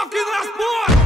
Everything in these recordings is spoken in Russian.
Ставки на спорт!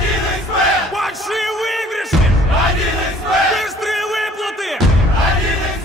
1xbet! Большие выигрыши! 1xbet! Быстрые выплаты!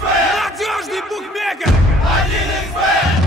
1xbet! Надежный букмекер! 1xbet!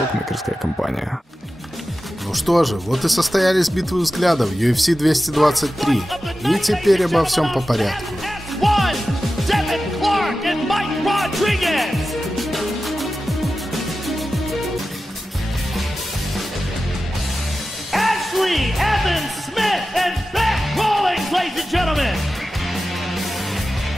Букмекерская компания. Ну что же, вот и состоялись битвы взглядов UFC 223. И теперь обо всем по порядку. One, ladies and gentlemen.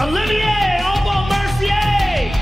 Olivier Albo Mercier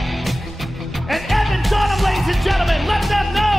and Evan Dunham, ladies and gentlemen. Let them know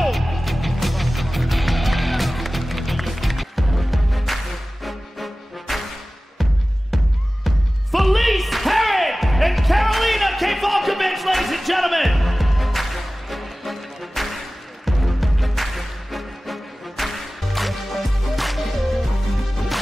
Felice Herod and Carolina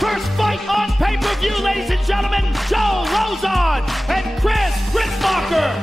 First fight on pay-per-view, ladies and gentlemen, Joe Lozon and Chris Ritzmacher.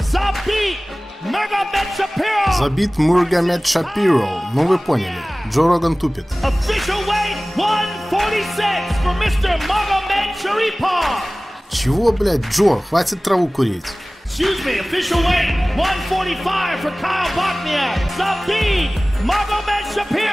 Zabit Megamed Shapiro. Забит Мургамед Шапиро. Ну вы поняли. Джо Роган тупит. Official weight 146 for Mr. Magomed Sharipov. Чего, блядь, Джо? Хватит траву курить. Excuse me, official weight 145 for Kyle Botniak. Zabid Magomed Shapiro.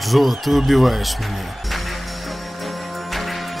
Джо, ты убиваешь меня.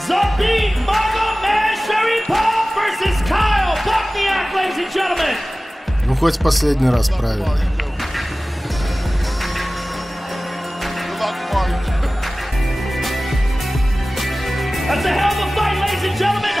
Zabid Magomed Sharipov versus Kyle Botniak, ladies and gentlemen. Ну хоть последний раз правильно. That's a hell of a fight, ladies and gentlemen.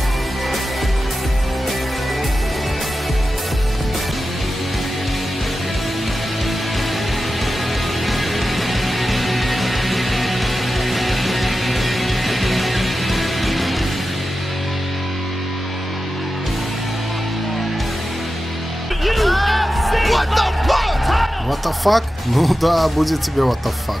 What the fuck? Ну да, будет тебе what the fuck.